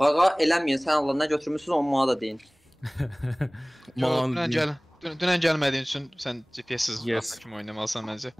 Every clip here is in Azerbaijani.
Qaqa eləməyin, sən Allah nə götürmüsünüz onu mənə da deyin. Dünən gəl. dün- Dünən gəlmədiyin üçün sən GPS-siz Yes. kimi oynamalısan məncə.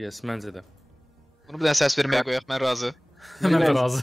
Yes, məncə də. Bunu bir dənə səs verməyə qoyaq, mən razı. Mən də razı.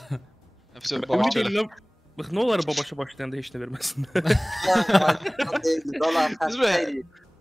Bax nə olar babaşa başlayanda heç nə verməsin.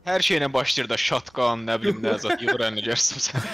Hər şeylə başlayır da shotgun, nə bilim nə zət yığır əlinə gəlsin sən.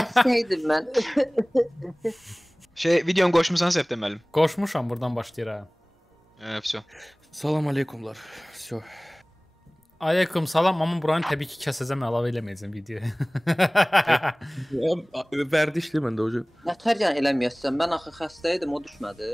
Əsəydim mən. Şey, videonu qoşmusan Səbt müəllim. Qoşmuşam buradan başlayıram. Hə, vəsə. Salam aleykumlar. Всё. Aleyküm salam, amma buranı təbii ki kəsəcəm, əlavə eləməyəcəm videoya. Vərdişli məndə hocam. Nətər yəni eləməyəsən? Mən axı xəstə idim, o düşmədi.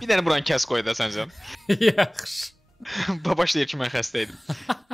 Bir dənə buranı kəs qoy da səncə. Yaxşı. Babaş deyir ki, mən xəstə idim.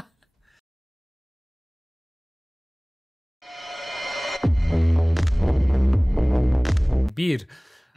Bir.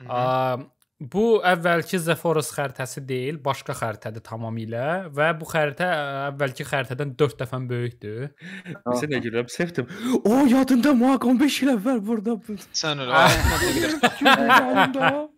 Mhm. A, bu əvvəlki Zephyrus xəritəsi deyil, başqa xəritədir tamamilə və bu xəritə ə, əvvəlki xəritədən 4 dəfə böyükdür. Bizə nə gülürəm, sevdim. O yadında Maq 15 il əvvəl burada. Sən öl.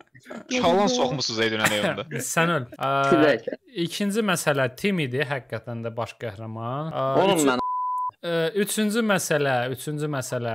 Çalan soxmusunuz ey dünən evimdə. Sən öl. Külək. ikinci məsələ Tim idi, həqiqətən də baş qəhrəman. Onun üçü- mən Ə, Üçüncü məsələ, üçüncü məsələ.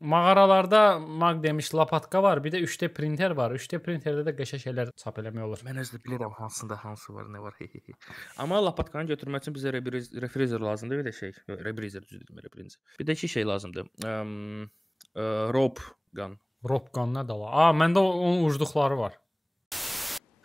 Mağaralarda Mag demiş lapatka var, bir də 3D printer var. 3D printerdə də qəşəng şeylər çap eləmək olur. Mən özdə bilirəm hansında hansı var, nə var. Amma lapatkanı götürmək üçün bizə refrizer lazımdır, bir də şey, rebrizer düzdür dedim, rebrizer. Bir də iki şey lazımdır. Um, rope gun. Ropqan nə dala? A, məndə onun ucduqları var.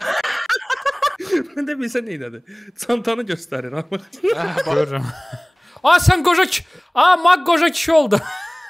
Mən də bilsən nə idi? Çantanı göstərir amma. Görürəm. A, sən qoca A, Mag qoca kişi oldu.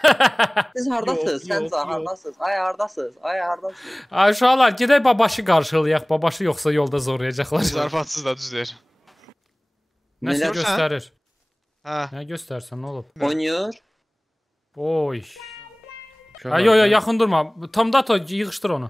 siz hardasınız? Sən hardasınız? Ay hardasınız? Ay hardasınız? Ay uşaqlar, gedək babaşı qarşılayaq. Babaşı yoxsa yolda zorlayacaqlar. Zarafatsız da düz deyir. Nəsə göstərir? Hə. Nə göstərsən, nə olub? Oynayır. Oy. Ha, yo yo, yaxın durma. Tom Dato yığışdır onu.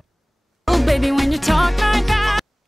Oh.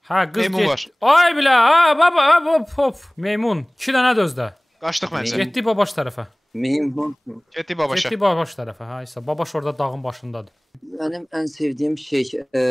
Hə, qız get. Ay bilə, ha, baba, hop, hop. Meymun. 2 dənə də özdə. Qaçdıq məncə. Getdi babaş tərəfə. Meymun. Getdik babaşa. Getdi babaş tərəfə. Ha, isə babaş orada dağın başındadır. Mənim ən sevdiyim şey e,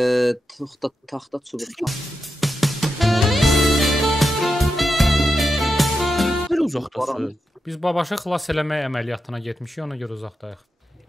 taxta taxta çubuq. Bir uzaqdasın. Biz babaşı xilas eləmək əməliyyatına getmişik, ona görə uzaqdayıq.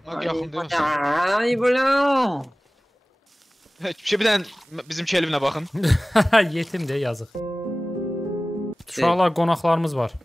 Maq yaxın deyil. Ay bula. Heç bir şey bir dənə bizimki Elvinə baxın. Yetim də yazıq. Uşaqlar qonaqlarımız var.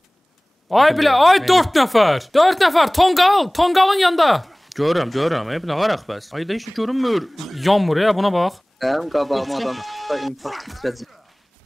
Ay bilə, ay 4 nəfər. 4 nəfər. Tonqal, Tonqalın yanında. Görürəm, görürəm. Hep nə qaraq bəs? Ayda heç görünmür. Yanmır ya, buna bax. Mənim qabağıma adam da impact titrəcək.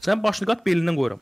Sən başını qat belindən qoyuram.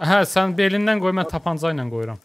Hə, sən belindən qoy, mən tapanca ilə qoyuram.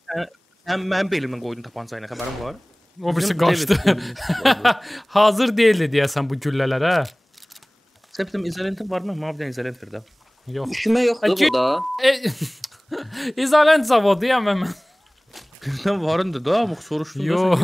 Sən mənim belimdən qoydun tapanca ilə xəbərin var? O birisi qaçdı. Hazır deyildi deyəsən bu güllələrə. Septim izolentin varmı? Mavi də izolent ver də. Yox. Üşümə yoxdur Ay, burada. E, İzolent zavoduyam mən. Birdən varındı da, amma soruşdum Yox.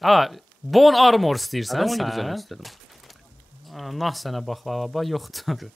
Ha, Bon Armor istəyirsən Sən onu sən? istədim. Nah sənə baklava yoxdur.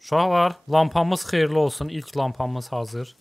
Uşaqlar, lampamız xeyirli olsun. İlk lampamız hazır.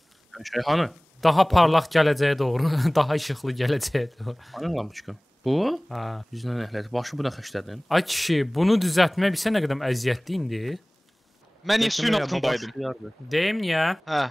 Şeyxanı. Daha parlaq gələcəyə doğru, daha işıqlı gələcəyə doğru. Hanı lampoçka? Bu? Ha. Yüzünə nəhlət. Başı bu da xəşlədin. Ay kişi, bunu düzəltmək bilsə nə qədər əziyyətli indi. Mən niyə suyun altındaydım? Deyim niyə? Hə.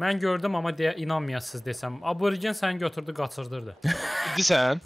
Mən gördüm amma deyə inanmayasınız desəm. Aborigen səni götürdü, qaçırdırdı. Ciddisən?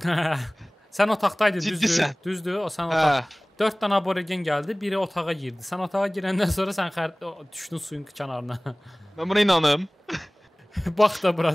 sən otaqdaydın, düzdür? Ciddisən? Düzdür? O sən otaq. Hə. 4 dənə aborigen gəldi, biri otağa girdi. Sən otağa girəndən sonra sən xər o, düşdün suyun kənarına. Mən buna inanım. Bax da bura.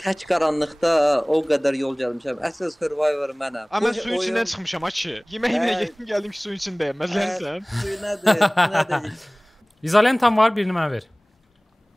Tək qaranlıqda o qədər yol gəlmişəm. Əsas survivor mənəm. Amma mən suyun oyun- içindən çıxmışam ha ki. Yemək yeməyə Hə. getdim gəldim ki suyun içindəyəm. Məzəlsən. Hə, Suyu nədir? su nədir? İzolentam var, birini mənə ver.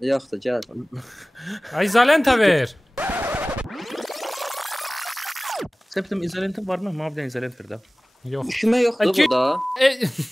Yoxdur, gəl. Ay izolenta ver. Septim izolentin varmı? Mavi də izolent ver də. Yox. Üşümə yoxdur burada.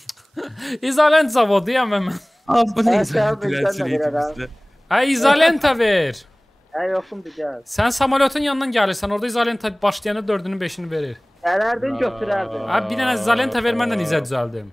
İzolent zavoduyam mən. Aa, bu də verərəm. Ay izolenta ver. Hə, yoxumdur, gəl. Sən samolyotun yanından gəlirsən, orada izolenta başlayanda 4-ünü 5-ini verir. Gələrdin, götürərdin. Abi bir dənə izolenta ver, mən də izə düzəldim.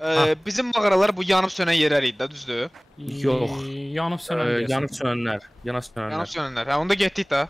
Ə, bizim mağaralar bu yanıb sönən yerlər idi də, düzdür? Yox. Yanıb sönən. Ee, yanıb sönənlər. Yanıb Yanıb sönənlər. sönənlər. Hə, onda getdik də.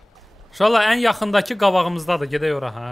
Uşaqlar ən yaxındakı qabağımızdadır, gedək ora, hə?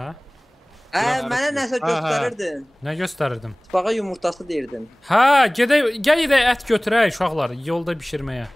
Ə, mənə nəsə göstərirdin. Nə göstərirdim? Tısbağa yumurtası deyirdin. Hə, gedək, gəl gedək ət götürək uşaqlar, yolda bişirməyə.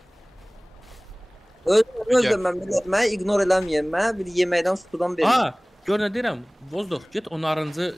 Öz öz də mən belə mən ignor eləməyəm. Mən bir yeməkdən sudan verin. Ha, gör nə deyirəm? Vozdoq, get o narıncı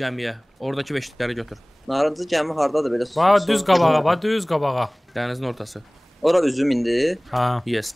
gəmiyə. Oradakı beşlikləri götür. Narıncı gəmi hardadır belə? Bax, düz qabağa, bax, düz qabağa. Dənizin ortası. Ora üzüm indi. Hə. Yes.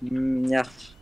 Hmm, yaxşı.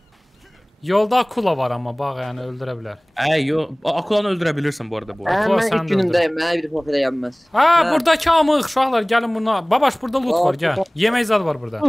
Yolda akula var amma bax, yəni öldürə bilər. Əy, yo, a- akulanı öldürə bilirsən bu arada bu. Akula mən sən ilk də günümdəyim. Mənə bir pop elə gəlməz. Ha, Hə. buradakı amıq uşaqlar gəlin buna. Babaş burada loot var, gəl. Yemək zad var burada.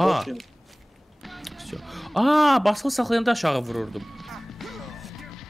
Aa, aa, basılı saxlayanda aşağı vururdum.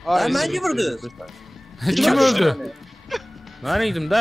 Hə, mən niyə vurdu? Kim öldü? Mən idim də,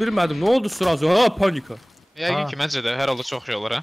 bilmədim. Nə oldu sırası? Ha, panika. Yəqin ki, məncə də hər halda çox şey olur, hə?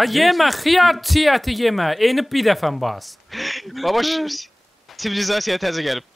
Ay yemə, xiyar çiyyəti yemə. Enib bir dəfə bas. Baba sivilizasiyaya təzə gəlib.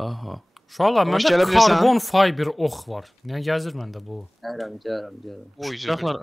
Aha. Uşaqlar, məndə karbon fiber ox var. Nə gəzir məndə bu? Gəlirəm, gəlirəm, gəlirəm. Uşaqlar,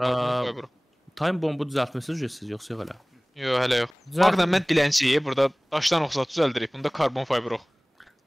Time bombu düzəltmisiniz siz yoxsa yox hələ? Yox, hələ yox. Mən dilənçiyik. Burada daşdan oxsat düzəldirik. Bunda karbon fiber ox.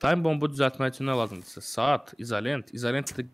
Time bombu düzəltmək üçün nə lazımdır? Saat, izolent, izolent də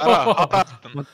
Ara,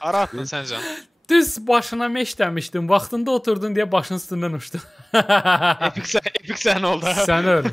ara atdın. Sən can. Düz başına meş demişdim. Vaxtında oturdun deyə başın üstündən uçdu. Epik sən, epik sən oldu. Sən öl.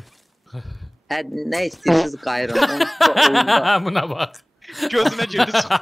Hə, nə istəyirsiniz qayırın. Buna bax. Gözünə girdi çıxdı.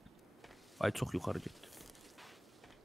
ay çox yuxarı getdi.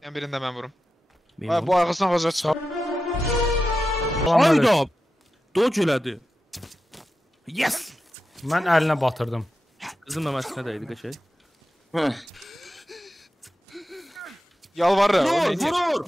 Yəni birində mən vurum. Mənim Ha, bu arxasından ağaca çıx. Ayda. Dodge elədi. Yes. Mən əlinə batırdım. Qızın məməsinə dəydi qəşəng. Yalvarıram. Vurur, o nə deyir? vurur.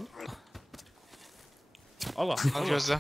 Allah. Al gözlə.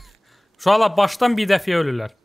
Uşaqlar başdan bir dəfəyə ölürlər.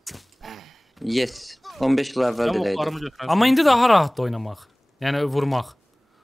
Yes. 15 il əvvəl də idi. Amma indi daha rahatdır oynamaq. Yəni vurmaq.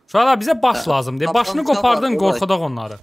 Uşaqlar bizə baş lazımdır. Başını qopardın, qorxudaq onları.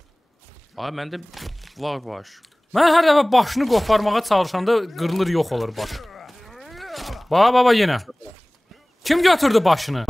Ay məndə var baş. Mən hər dəfə başını qoparmağa çalışanda qırılır, yox olur baş. Baba baba yenə. Kim götürdü başını?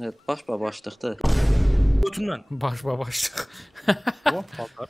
Evet, baş başlıqdır. Götümdən. Baş babaşdıq. Hop, paltar.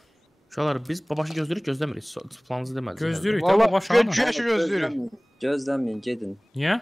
Uşaqlar biz babaşı gözləyirik, gözləmirik. Planınızı demədiniz. Gözləyirik də Valla babaş. gö güneşi gözləyirik. Gözləməyin, gedin. Niyə?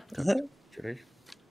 Görək.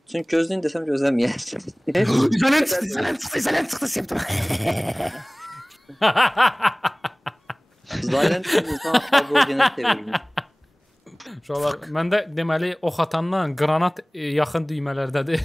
Çünki gözləyin desəm gözləməyərsiniz. İzolent çıxdı, izolent çıxdı, izolent çıxdı, septim. Zaylən insan abogenə sevilir. Uşaqlar, məndə deməli ox atandan qranat yaxın düymələrdədir.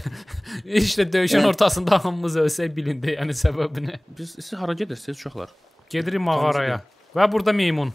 İşte döyüşün ortasında hamımız ölsək bilindi, yəni səbəbini. Biz siz hara gedirsiniz uşaqlar? Gedirik mağaraya. Və burada meymun.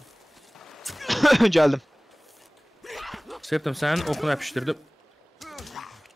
Gəldim. Septim sənin oxunu əpişdirdim.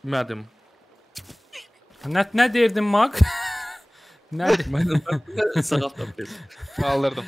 Bilmədim. Nə nə deyirdin Mak? nə de- Mən sağat tapdım. Kaldırdım.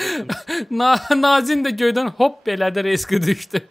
Na Nazin də göydən hop belədə riski düşdü.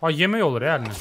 ha yemək olur ya əlinə.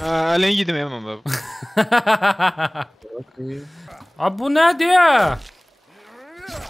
Ha, əlini yedim yeməm ben. A bu nədir?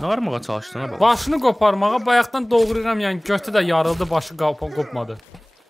Nə armağa çalışdın ha baba? Başını qoparmağa bayaqdan doğrayıram, yəni götü də yarıldı, başı qop qopmadı.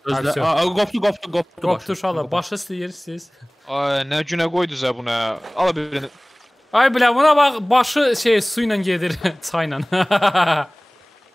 Hə, Aa, qopdu, qopdu, qopdu. Qopdu uşaqlar, başı istəyirsiniz. Ay, nə günə qoydunuz ha buna? Al birini. Ay bilə buna bax, başı şey su ilə gedir, çayla.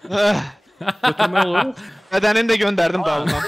Götürmək olur. Bədənini də göndərdim dalına.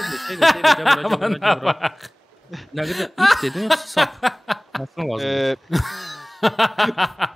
Nə qədər ip dedin yoxsa sap? Nasıl lazım?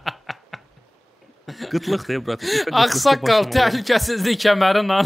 Ee, Qıtlıq deyib bura. Ağsaqqal təhlükəsizlik kəmərinlə.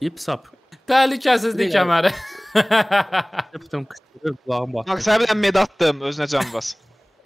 İp sap. Təhlükəsizlik kəməri. Yaptım qışqırır, qulağım batdı. Bir dənə med atdım, özünə can bas.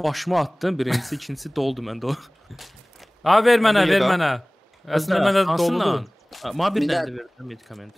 Başıma attım, birincisi, ikincisi doldu məndə o. Ha ver mənə, ver mənə. Əslində mənə doludur. Mənə bir dənə də- də verdin medikament.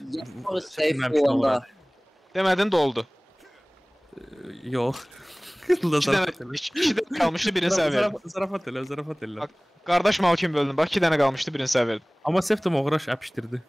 Demədin doldu. Yox. İki dənə, iki dənə qalmışdı, birini sən verdin. Zarafat elə, zarafat elə. Qardaş Malkin bölündü, bax, iki dənə qalmışdı, birini sən verdin. Amma səhv də Moğraş əpişdirdi.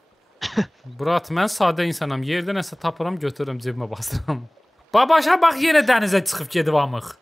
Burat, mən sadə insanam, yerdə nəsə tapıram, götürürəm, cibimə bastıram. Babaşa bax, yenə dənizə çıxıb gedib amıq.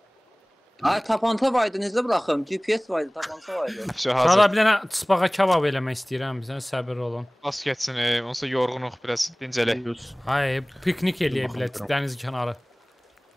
Ay, tapanta var idi, necə buraxım? GPS var idi, tapanta var idi. Hala bir dənə çıspağa kebab eləmək istəyirəm, bizdən səbir olun. Bas getsin, ey, onsa yorğunuq, biraz dincələk. Ay, piknik eləyək, bilət, dəniz kənarı.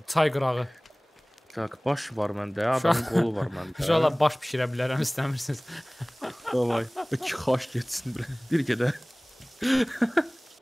Çay qırağı. Tak, baş var məndə, adamın qolu var məndə. İnşallah baş bişirə bilərəm istəmirsiniz. Davay. İki xaş getsin bir. Bir qədər.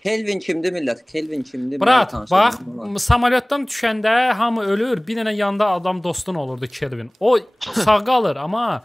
Kelvin kimdir millət? Kelvin kimdir? Brat, bax, samolyotdan düşəndə hamı ölür, bir dənə yanda adam dostun olurdu Kelvin. O sağ qalır, amma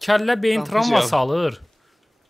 kəllə beyin travması alır.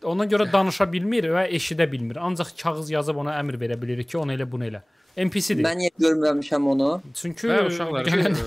Ona görə danışa bilmir və eşidə bilmir. Ancaq kağız yazıb ona əmr verə bilir ki, onu elə, bunu elə. NPC-dir. Mən niyə görməmişəm onu? Çünki Hə, uşaqlar. gələn-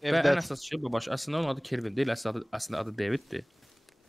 Və Evdə ən əsas şey bu baş. Əslində onun adı Kelvin deyil, əslində adı, əslində adı Daviddir.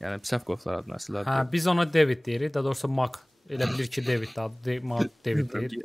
Yəni səhv qoyublar adını əslində. Hə, biz ona David deyirik, daha doğrusu Mac. Elə bilir ki, David adı de Mac David deyir.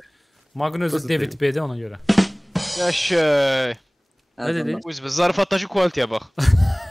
Mac'ın özü David. B-dir ona görə. Yaşay. Hər dedi? zaman. Uy, zarafatdakı kvalitəyə bax.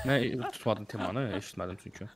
Mən tutmadım temanı, eşitmədim çünki.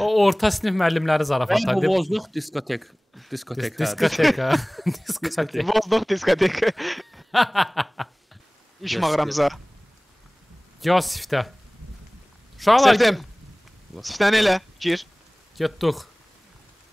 O orta sinif müəllimləri Bu zarafatlar. bozluq diskotek. Diskotek. hə, Diskoteka. Diskotek. Vozdux diskotek. İş Yes, mağaramıza. Yosifdə. Uşaqlar Seftem. Siftəni elə. Gir. getdik.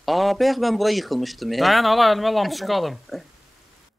Aa, bayaq mən bura yıxılmışdım. e. Dayan ala əlimə lampoçka alım.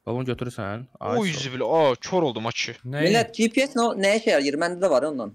Babam götürürsən. Oy, zibil. Aa, kör oldum açı. Nə? Millət GPS nə nəyə işə yarayır? Məndə də var ondan.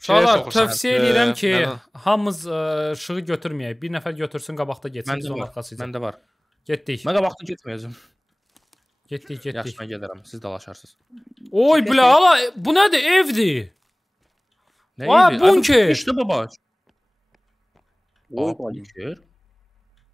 Uşaqlar tövsiyə edirəm ki, hamımız işığı götürməyək. Bir nəfər götürsün, qabaqda getsin, biz onun var. arxasıca. Məndə var. Getdik. Mən qabaqdan getməyəcəm. Getdik, Yaxşı, getdik. mən gedərəm. Siz dalaşarsınız. Oy, bilə, ala, bu nədir? Evdir. Nə Aa, idi? bunker. İşte baba. Oy, Aa, bunker.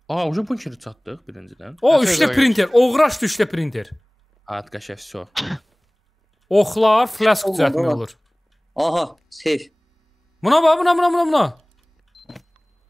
Aa, ucu bunkeri çatdıq birincidən. O Nə üçlü sözə printer, oğraşdı üçlü printer. At qəşəng все. Oxlar flask Olmadı, düzəltmək olmadı. olur. Aha, safe. Buna bax, buna, buna, buna, buna.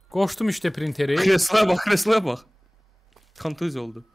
Qoşdum işte printeri. Kresloya bax, kresloya bax. Kontuziya oldu.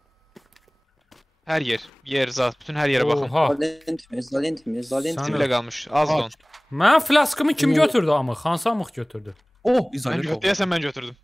Hər yer. Yer, zat. Bütün hər yerə baxın. Oha. Zalent mi? Zalent mi? Zalent Sən- mi? Zibilə qalmış. Az don. Mən flaskımı kim götürdü amma? Hansı amıq götürdü? Oh, götürdüm. oldu. Deyəsən mən götürdüm.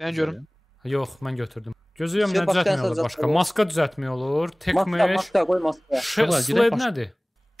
Ben görüm. Yox, mən götürdüm. Gözləyirəm nə başqa düzəltmək olur başqa. Maska düzəltmək olur. Maska, Tekmeş. maska, qoy maska. Sled başqa- nədir?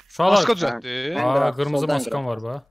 Uşaqlar. Maska düzəltdi. Qıraq, qırmızı qıraq. var bax.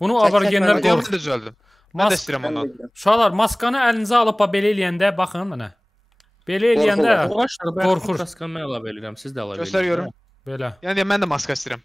Bunu Çək, çək, aborgenlər mən Mən qorx. də düzəldim. Mən də istəyirəm ondan. Uşaqlar, maskanı əlinizə alıb belə eləyəndə baxın mənə. Belə eləyəndə Arkadaşlar, Qorxur. qorxur. Kaskanı mən əlavə edirəm, siz də əlavə edin. Göstər görüm. belə Yəni deyəm, mən də maska istəyirəm.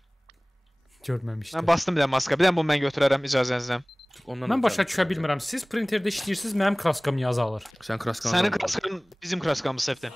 görməmişdim. Mən bastım bir də maska. Bir də bunu mən götürərəm icazənizlə. Ondan Mən da başa düzəldim. düşə bilmirəm. Siz printerdə işləyirsiniz, mənim kraskam yazı alır. Sən kraskanı. Sənin kraskan bizim kraskamız Seftem.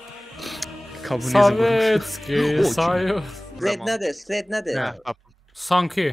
kommunizm qurmuş. Sovetski, O, sayo. Sled nədir? Sled nədir? Hə, tapdım. Sanki.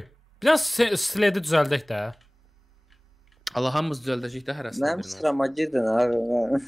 Bir də se- sledi düzəldək də. Allah hamımız düzəldəcək də hərəsini. Mənim sırama girdin ha.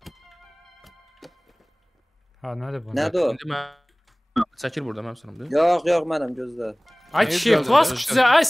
Ha, nədir bu? Nədir o? İndi mən çəkir burada mənim sıramdır. Yox, yox, mənəm gözlə. Ay kişi, flask düzə. Ay,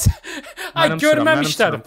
ay görməmişlər.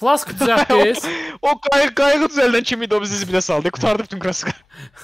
Flask düzəltdiniz. O qayıq qayığı düzəldən kim idi o bizi zibilə saldı. Qurtardı bütün kraska.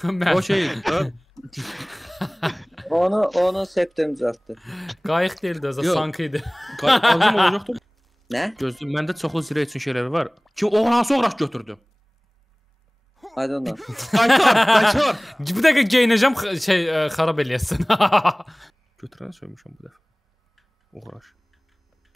Mən O şey idi də. Onu, onu septem düzəltdi. qayıq deyildi, Yox. sanki idi. Ağzım olacaqdı. Nə? Gözlüm, məndə çoxlu zirə üçün şeylər var. Ki o hansı oğraş götürdü? Haydi ondan. Qaytar, qaytar. Bir dəqiqə geyinəcəm x- şey ə, xarab eləyəsən. Götürənə söymüşəm bu dəfə. Oğraş.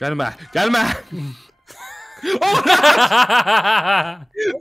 Gəlmə, gəlmə.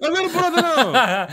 Ömer buradan.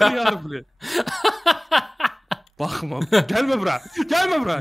Ya, Yar bile. Baxma. Gəlmə bura. Gəlmə bura.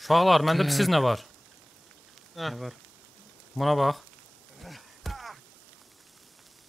Uşaqlar, məndə siz nə var? Hə. var? Buna bax.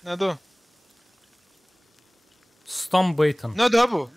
Nədir o? Stan Bayton. Nədir bu?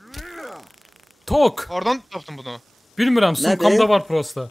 Tok. Hardan tapdın bunu? Bilmirəm, sumkamda var prosta.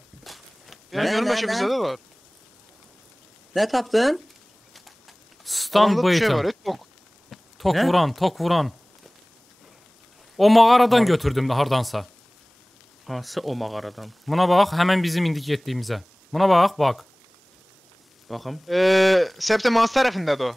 Yəni nə? bizdə də var. Nə tapdın? Stan bir şey var, Bayton. e, tok. Tok Nə? vuran, tok vuran. O mağaradan götürdüm də hardansa. Hansı o mağaradan? Buna bax, həmin bizim indi getdiyimizə. Buna bax, bax. Baxım. Eee, Septem hansı tərəfindədir o?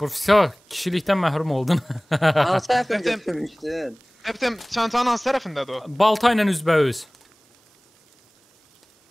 Vəsə kişilikdən məhrum oldun. Hansı əfən Septem- götürmüşdün? Septem çantanın hansı tərəfindədir o? Balta ilə üzbəüz.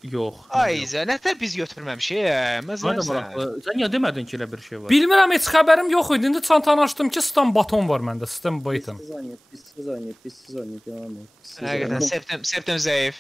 Yox. Ay zə, nətər biz götürməmişik? Hadi Məzəmsən. bax. Sən niyə demədin ki elə bir şey var? Bilmirəm, heç xəbərim yox idi. İndi çantanı açdım ki, Stan Baton var məndə, Stan Bayton. Biz oynayıb, biz oynayıb, biz oynayıb, yalan yox. Bizsiz Həqiqətən oynayıb. Septem, Septem zəif.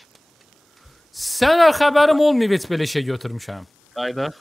Sənə xəbərim olmayıb heç belə şey götürmüşəm. Qayda.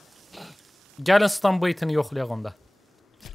Gəlin Stan Baytonu yoxlayaq onda.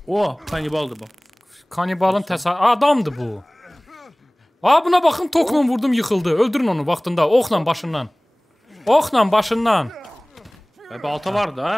O, kannibaldır bu. Kanibalın təsəvvür adamdır bu. A buna baxın tokla vurdum yıxıldı. Öldürün onu vaxtında oxla başından. Oxla başından. Və balta var da.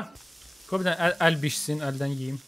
Qoy bir dənə əl, əl bişsin, əldən yeyim.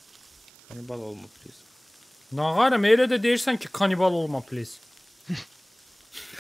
Kanibal olma please. Nağarım elə də deyirsən ki, kanibal olma please.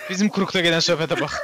Bizim krukda gedən söhbətə bax.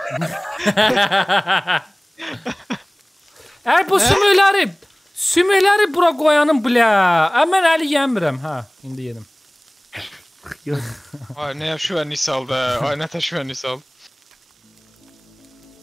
Ə bu sümükləri, sümükləri bura qoyanım bля. Ə mən əli yemirəm, hə, indi yedim. Ay nə şüvənlik saldı. Ay nə təşvənlik saldı.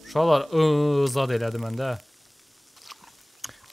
Uşaqlar ıı, zad elədi məndə.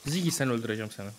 Bizi yiysən öldürəcəm səni.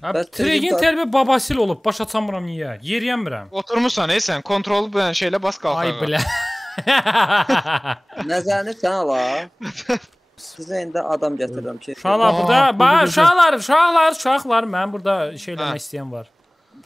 Tregin tərbi babasil olub, başa çamıram niyə? Yeriyəmirəm. Oturmusan ey sən, kontrol bu şeylə bas qalx. Ay bля. Nəzərini sən ala. Sizə indi adam gətirirəm ki. Uşaqlar burada, bax uşaqlar, uşaqlar, uşaqlar, mən burada şey eləmək istəyən var.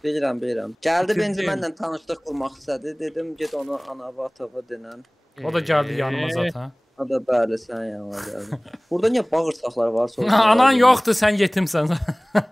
Bilirəm, bilirəm. Gəldi. Benzi mənlə tanışlıq qurmaq istədi. Dedim get onu ana vatava denən. O da gəldi yanıma zaten. O da bəli sən yanıma gəldi. Burada niyə bağırsaqlar var? Sonra Anan yoxdur, sən yetimsən. 2 nəfərdilər,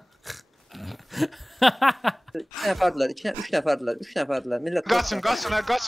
2 3 nəfərdilər, 3 nəfərdilər. Millət Qaçın, qaçın, ha, qaçın,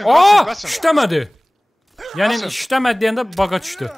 Aa, qaçın, qaçın. işləmədi. Yəni Nasıl? işləmədi deyəndə baqa düşdü.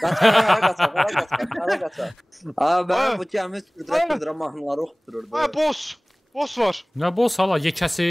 Qaçın, hara qaçaq, hara qaçaq, hara qaçaq. Aa, mən Aa. bu gəmi sürdürə-sürdürə mahnıları oxutururdu. Ha, boss. Boss var. Nə bu sala yekəsi?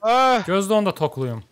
Ha, Gözlə onu da tokluyum.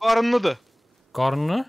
qarınlıdır. Qarnını?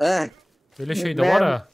Hə. Belə şey də var ha.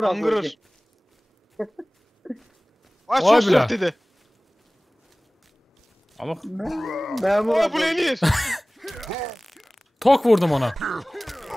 Qangırır. Vay Ay, çox bilə. Sürətlidir. Amma Mənim Ay, bu nə eləyir? Tok vurdum ona.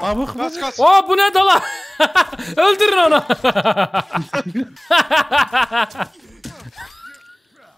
Aa bax. Qaç, qaç. Aa bu nə dala? Öldürün onu.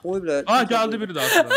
Oy bilə. Aa gəldi biri daha. sonra.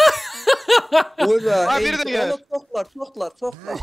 Oy bilə. Aa, biri də Ey, gəlir. oğlum, Çoxlar, çoxlar, çoxlar.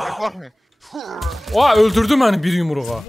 Bak, baxmayın. Aa öldürdü məni bir yumruğa.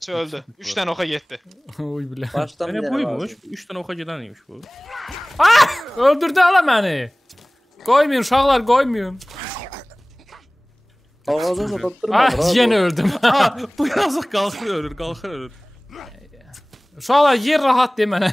Çö öldü. 3 dənə oxa getdi. Oy bilə. Başdan bir Nə dənə buymuş? lazım. 3 dənə oxa gedən imiş bu. Öldürdü ala məni. Qoymayın uşaqlar, qoymayın. Ağzını Ha, tutturma. yenə öldüm. Aa, bu yazıq qalxır ölür, qalxır ölür. Uşaqlar yer rahat de mənə.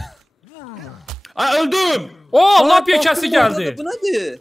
Ay öldüm. O, lap yekəsi gəldi. Bu nədir?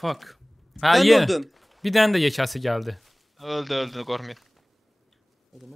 Fuck. Hə, Mən yenə. öldüm. Bir dənə də yekəsi gəldi. Öldü, öldü, qorxmayın.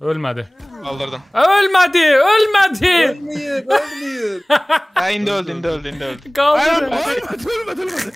Ölmədi. Kaldırdım. Ölmədi, ölmədi. Ölməyib, ölməyib. Ha indi öldü, indi öldü, indi öldü. Qaldır. Ölmədi, ölmədi, ölmədi.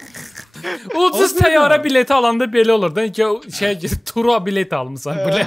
Ucuz təyyarə bileti alanda belə olur da ki, şey tura bilet almısan belə.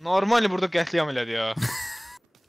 Normali burada qətliam elədi ya.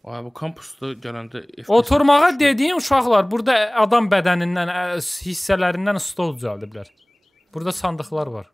Ay bu kampusda gələndə Oturmağa dediyim uşaqlar burada adam bədənindən, hissələrindən stol düzəldiblər. Burada sandıqlar var.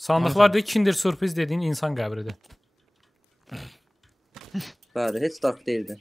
Sandıqlar da Kinder sürpriz dediyin insan qəbridir. Bəli, heç dark deyildi.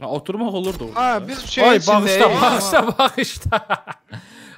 Ha, oturmaq olurdu orada. Ha biz şey Ay içindəyik. bağışla, bağışla, bağışla.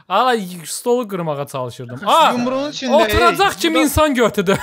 Ala stolu qırmağa çalışırdım. Aa, Yumruğun içində. oturacaq kimi insan götürdü.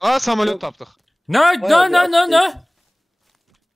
Aa samolyot tapdıq. Nə, nə, nə, nə, nə?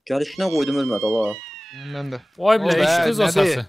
Gəlişinə qoydum ölmədi ala. Mən də. Vay bilə, eşitdiniz o səsi.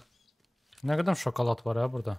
Nə qədər şokolad var ha burada.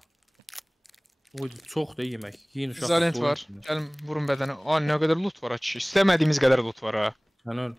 Oy, çox da yemək. Yeyin uşaq. İzolent var. Gəlin vurun bədənə. Aa nə qədər loot var ha kişi. İstəmədiyimiz qədər loot var ha. Sən öl.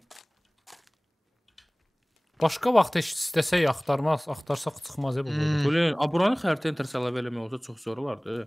Başqa vaxt heç istəsək axtarmaz, axtarsaq çıxmaz e bu. Hmm. Bu a buranın xəritə intersala eləmək olsa çox zor olardı.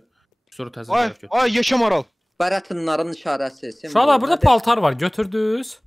Sonra təzə Ay, tərəf götür. ay yaşa maral. Baratinların işarəsi. Uşaqlar burada paltar var, götürdünüz?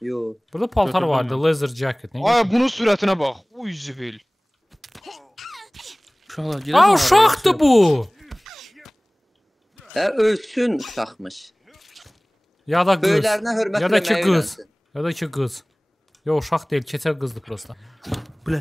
Yox. Burada paltar Götürdüm vardı, laser jacket. Ay bunun sürətinə bax. Uy zibil. Uşaqlar gedək. Aa, uşaqdır bu. Hə, ölsün uşaqmış. Ya da qız. Böyüklərinə hörmət Ya da ki qız. öyrənsin. Ya da ki qız. Yox, uşaq deyil, keçər qızdır prosta. Bilə.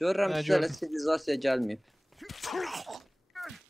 Görürəm ki, hələ sivilizasiya gəlməyib.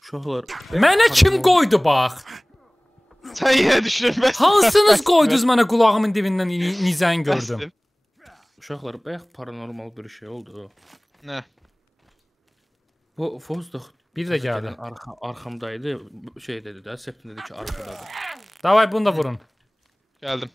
Uşaqlar. Mənə kim qoydu bax? Sən yenə düşünmə. Hansınız qoydunuz mənə qulağımın dibindən ni- nizən gördüm. Uşaqlar bayaq paranormal bir şey oldu. Nə? Bu Fozduq Bir də gəldi. arxa arxamdaydı. Bu Şey dedi də, Septin dedi ki, arxadadır. Davay bunu da vurun. Gəldim.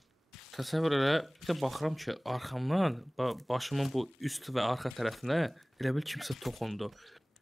Təsəvvür elə, bir də baxıram ki, arxamdan ba başımın bu üst və arxa tərəfinə elə bil kimsə toxundu.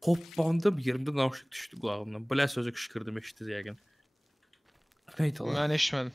Hoppandım, yerimdə nauşik düşdü qulağımdan. Bilə sözü qışqırdım eşitdiniz yəqin. Neydi o? Mən eşitmədim.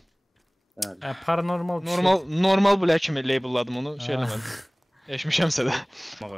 Hə, paranormal Normal normal bu kimi label'ladım onu. Şey eləmədim. Eşmişəmsə də.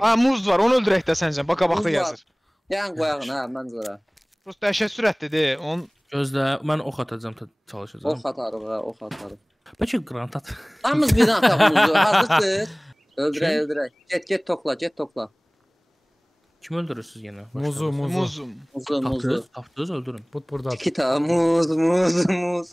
Ha, muz var. Onu öldürək də səncə. Bax qabaqda Muz var. gəzir. Gəlin qoyağın hə, məncə ora. Prosta dəhşət sürətlidir. Onun Gözlə, mən ox atacağam, ta- çalışacağam. Ox atarıq ha, ox atarıq. Bəlkə qrant at. Hamımız birdən ataq muzu. Hazırsınız? Öldürək, Kim? öldürək. Get, get tokla, get tokla. Kim öldürürsüz yenə? Muzu, muzu. muz. Muzu, muzu. Tapdınız, tapdınız, öldürün. But burada. İki muz, muz, muz.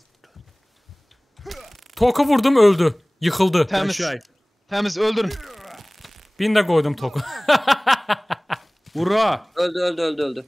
Toku vurdum öldü. Yıkıldı. Təmiz. Yaşay. Təmiz öldürün. Birini də qoydum toku. Ura! Öldü, öldü, öldü, öldü.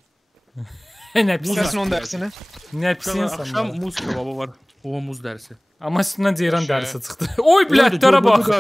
nə pis. Kəsin onun dərisini. Nə pis Axşam, axşam insanlar. muz kebabı var. O muz dərsi. Amma üstündən ceyran Şey. dərisi çıxdı. Oy bilətlərə bax.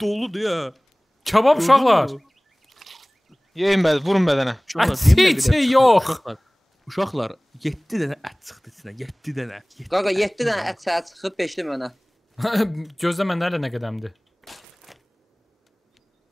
Doludur ya. Kabab uşaqlar. Yeyin bəd, vurun bədənə. Heç yox. Uşaqlar, uşaqlar 7 dənə ət çıxdı içinə. 7 dənə. Qaqa dənə. 7 dənə ət səhər çıxıb 5-li mənə. Gözlə məndə hələ nə qədəmdir.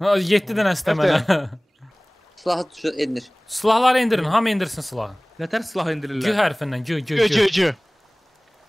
Ha 7 dənə istəmənə. Silahı düşür, enir. Silahları endirin, hamı endirsin silahı. Nətər silah G endirirlər? hərfindən G G Gö G. gö gö.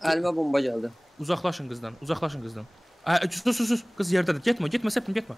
Əlimə bomba gəldi. Uzaqlaşın qızdan. Uzaqlaşın qızdan. Ə, sus sus sus. Qız yerdədir. Getmə, getmə, səptim, getmə.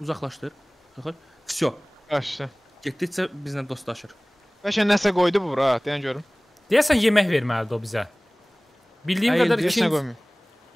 Uzaqlaşdır. Uzaqlaş. Всё. Qaçdı. Getdikcə bizlə dostlaşır. Bəlkə nəsə qoydu bu bura, deyən görüm. Deyəsən yemək verməlidir o bizə. Bildiyim Ay, qədər Heç nə ikinci qoymuyor.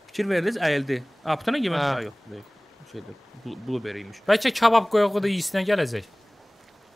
Fikir veririz, əyildi. A, bu tənə yemək Hə. ha yoxdur. Şeydir. blu- Blueberry imiş. Bəlkə kabab qoyuğu da iyisinə gələcək.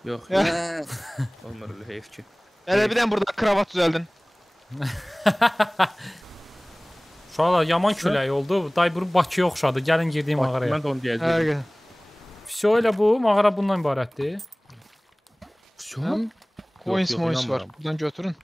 Yox. Olmur elə heyf ki. Elə bir dən burada kravat düzəldin. Uşaqlar yaman külək oldu. Day bunu Bakıya oxşadı. Gəlin girdiyim mağaraya. Mən də onu deyəcəyəm. Vəsə elə bu mağara bundan ibarətdir. Vəsə. Coins moins var. Buradan götürün.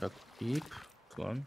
Bak, ip falan.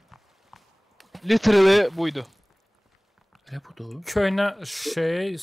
Literally buydu. Elə budur. Köynə şey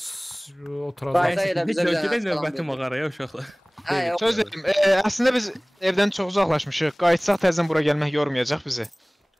oturacaq. Bəlkə də növbəti mağaraya uşaqlar. Hə, yox. Söz dedim, e, əslində biz evdən çox uzaqlaşmışıq. Qayıtsaq təzədən bura gəlmək yormayacaq bizi.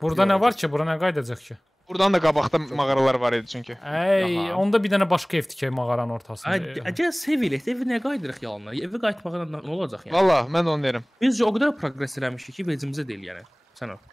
Burada nə var ki? Bura nə qayıdacaq ki? Buradan da qabaqda mağaralar var idi çünki. Ey, Aha. onda bir dənə başqa ev tikək mağaranın ortasında. gəl sevilik. Evi nə qayıdırıq yalanlar? Evə qayıtmağa nə olacaq yəni? Valla, mən də onu deyirəm. Bizcə o qədər proqres eləmişik ki, vecimizə deyil yəni. Sən ol.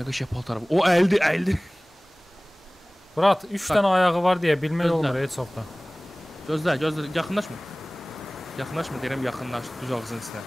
Nə qəşəng paltar var. O əldi, əldi. Murat 3 dənə ayağı var deyə bilmək olmur heç çoxdan. Gözlə, gözlə, yaxınlaşma. Yaxınlaşma deyirəm, yaxınlaş, düz ağzının üstünə.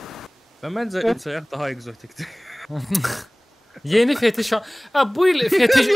Və məncə üç ayaq daha egzotikdir. Yeni fetiş. Ha bu il fetiş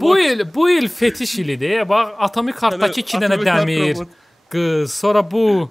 bu il bu il fetiş ilidir. Bax Atomic Heart'dakı 2 dənə dəmir, qız, sonra bu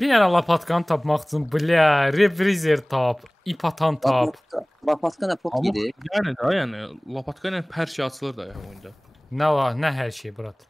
bir dənə lapatkanı tapmaq üçün bля, rebrizer tap, ipatan tap. Lapatka nə pok idi? yəni də, yəni lapatka ilə hər şey açılır da ya oyunda. Nə var, nə hər şey Murat.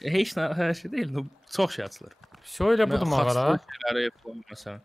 E, heç nə hər şey deyil, çox şey açılır. Şöyle budur mağara. Şeyləri falan məsələn.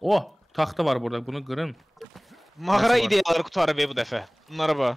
O, taxta var burada, bunu qırın. Mağara ideyaları qutarıb bu dəfə. Bunlara bax.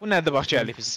Bu nədir bax gəldik biz.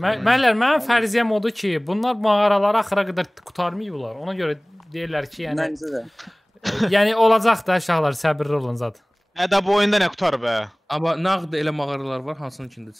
Mə- Mənlər mənim fərziyyəm odur ki, bunlar mağaraları axıra qədər qurtarmayıblar. Ona görə deyirlər ki, yəni Məncə də. yəni olacaq da uşaqlar səbirli olun zət. Ə da bu oyunda nə qutarıb hə? Amma nağd elə mağaralar var, hansının içində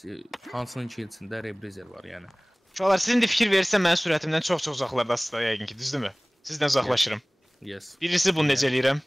hansının içində rebrizer var, yəni. Uşaqlar, sizin də fikir verirsən mənim sürətimdən çox-çox uzaqlardasınız da yəqin ki, düzdürmü? Sizdən uzaqlaşıram. Yes. Bilirsiniz bunu necə eləyirəm?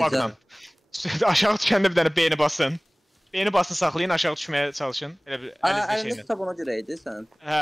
Baqla. Aşağı düşəndə bir dənə B-ni basın. B-ni basın saxlayın, aşağı düşməyə çalışın. Elə bir əlinizdə şeylə. Əlində tutab ona görə idi sən. Hə.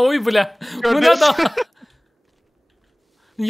Oy bilə. Bu nə da?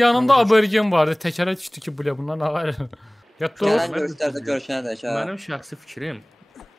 Yanımda aborgen vardı. Təkərə düşdü ki, bilə bundan ağır. Yatdı. Görüşənə də. Mənim şəxsi fikrim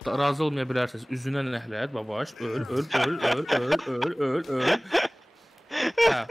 razı olmaya bilərsiniz. Üzünə nəhlət, babaş. Öl, öl, öl, öl, öl, öl, öl, öl. Hə.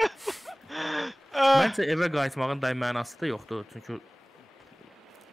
Məncə evə qayıtmağın day mənası da yoxdur. Çünki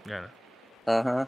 yəni. Aha.